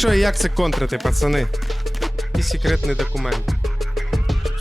що, як це контрити, пацани? І секретний документ.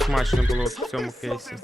Смачно було в цьому кейсі.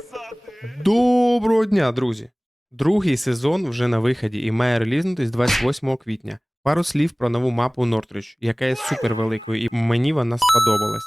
Доброго дня, друзі! Другий сезон вже на виході і має релізнутись 28 квітня. Пару слів про нову мапу Нортрич, яка є супер великою, і мені вона сподобалась.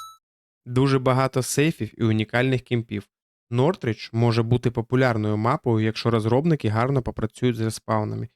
Дуже багато сейфів і унікальних кемпів. Нортрич може бути популярною мапою, якщо розробники гарно попрацюють з респаунами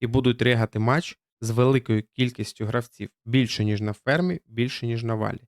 і будуть регати матч з великою кількістю гравців більше, ніж на фермі, більше, ніж на валі.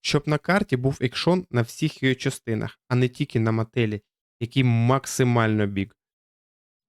Щоб на карті був екшон на всіх її частинах, а не тільки на мотелі, який максимально біг.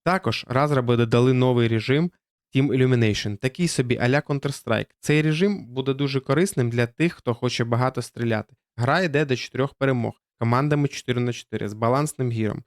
Також розроби додали новий режим Team Illumination, такий собі а-ля Counter-Strike. Цей режим буде дуже корисним для тих, хто хоче багато стріляти. Гра йде до 4 перемог, командами 4 на 4 з балансним гіром.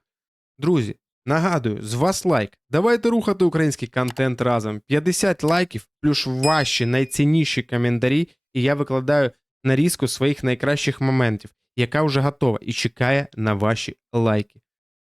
Друзі, нагадую, з вас лайк. Давайте рухати український контент разом. 50 лайків, плюс ваші найцінніші коментарі, і я викладаю нарізку своїх найкращих моментів, яка вже готова і чекає на ваші лайки.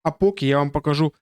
А поки я вам покажу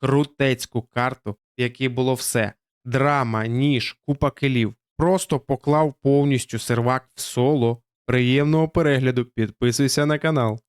крутецьку карту, в якій було все: драма, ніж, купа килів. Просто поклав повністю сервак в соло. Приємного перегляду, підписуйся на канал.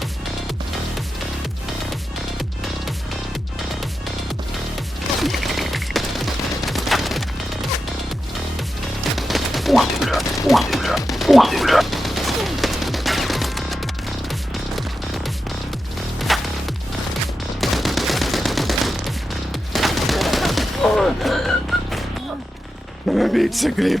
Робіть це кліп.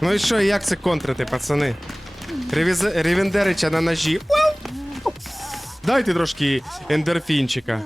Ну і що, як це контрити, пацани? Ревіз... Ревендерича на ножі. Дайте трошки ендорфінчика.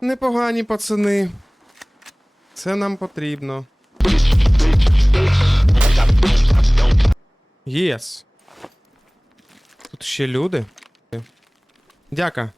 Непогані пацани. Це нам потрібно. Єс. Тут ще люди. Дяка.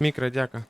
Мікро, дяка.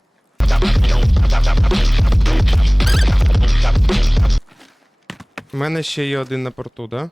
У мене ще є один на порту, да?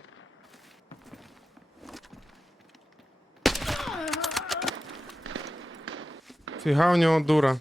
Фіга у нього дура.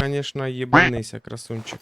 Конечно, ебанися, красунчик.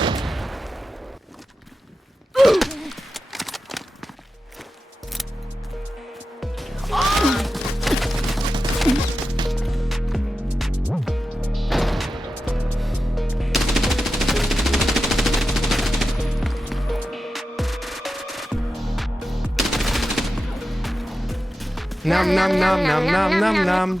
Нам-нам-нам-нам-нам-нам-нам.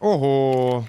Ого.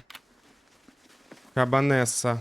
Кабанеса.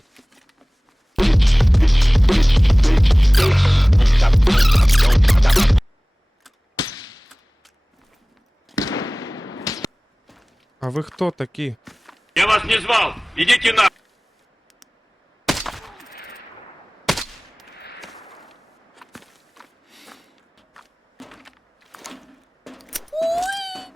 А ви хто такі? Я вас не звал! Идите на...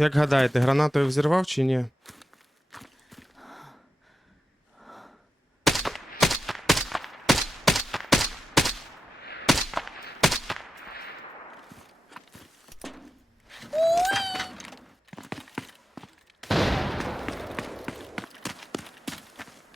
Як гадаєте, гранатою взірвав чи ні?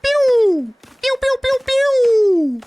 Піу! Піу-піу-піу-піу!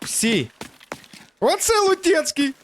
Всі! Оце Лутецький!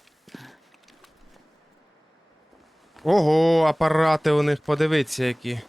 Ого, апарати у них, подивіться які.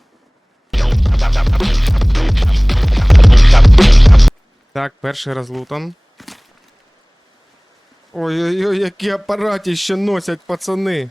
Так, перший розлутан. Ой-ой-ой, які апарати ще носять пацани.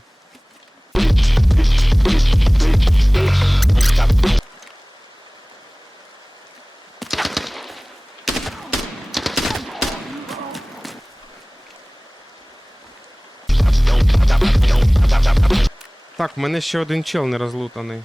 Так, в мене ще один чел не розлутаний.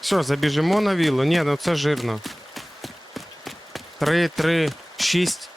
Що, забіжимо на віллу? Ні, ну це жирно. Три, три, шість.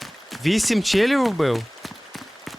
Вісім челів вбив?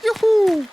Юху!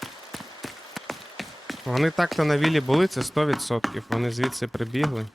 Вони так-то на віллі були, це 100%. Вони звідси прибігли.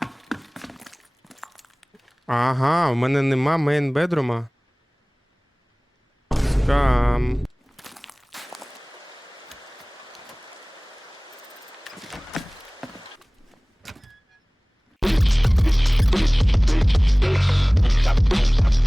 Ага, у мене нема мейнбедрума. Скам.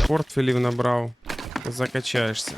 Портфелів набрав. Закачаєшся.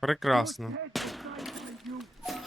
Прекрасно.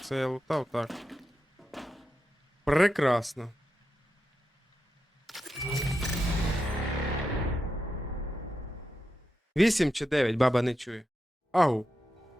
Це я лутав так. Прекрасно. Вісім чи дев'ять, баба не чує. Ау.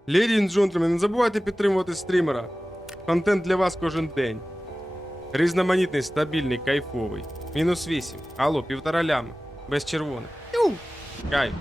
Леді джентльмени, не забувайте підтримувати стрімера. Контент для вас кожен день. Різноманітний, стабільний, кайфовий. Мінус 8. Алло, півтора ляма. Без червоних. Кайф.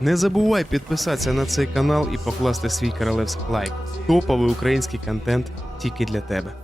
Не забувай підписатися на цей канал і покласти свій королевський лайк. Топовий український контент тільки для тебе.